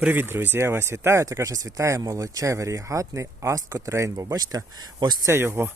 Привіт, друзі! Я вас вітаю. Також вас вітає молодчай варігатний Ascot Rainbow. Бачите, ось це його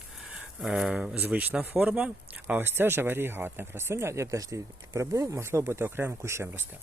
е, звична форма, а ось це вже варігатна красуня. Я теж її приберу, можливо, буде окремим кущем рости.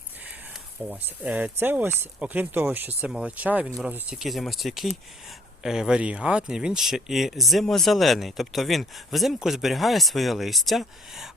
Ось. Е, це ось, окрім того, що це молодчай, він морозостійкий, зимостійкий, е, варігатний, він ще і зимозелений. Тобто він взимку зберігає своє листя,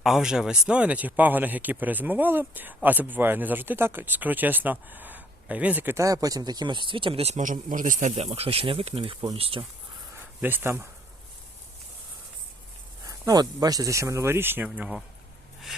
а вже весною на тих пагонах, які перезимували, а це буває не завжди так, скажу чесно. Він заквітає потім такими суцвіттями, десь може, може десь знайдемо, якщо ще не викинемо їх повністю. Десь там. Ну от, бачите, це ще минулорічні у нього.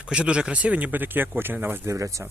Хоча дуже красиві, ніби такі, як очі на вас дивляться.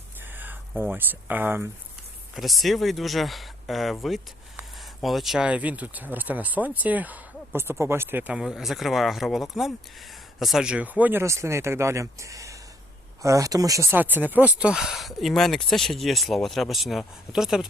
Ось. А, красивий дуже е, вид молочає. Він тут росте на сонці. Поступово, бачите, я там закриваю агроволокном, засаджую хвойні рослини і так далі. Е, Тому що сад це не просто іменник, це ще дієслово. Треба ще не то, треба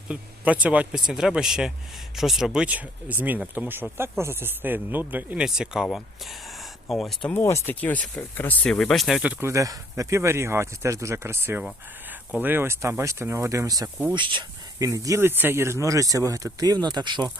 працювати постійно, треба ще щось робити змінне, тому що так просто це стає нудно і не цікаво. Ось, тому ось такий ось красивий. Бачите, навіть тут, коли йде напівварігатність, теж дуже красиво. Коли ось там, бачите, у нього дивимося кущ, він ділиться і розмножується вегетативно, так що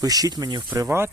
пишіть мені в приват.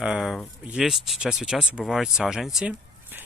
Е, є час від часу бувають саджанці.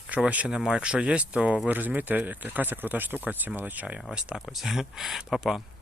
Якщо у вас ще немає, якщо є, то ви розумієте, яка це крута штука ці молочає. Ось так ось. Па-па.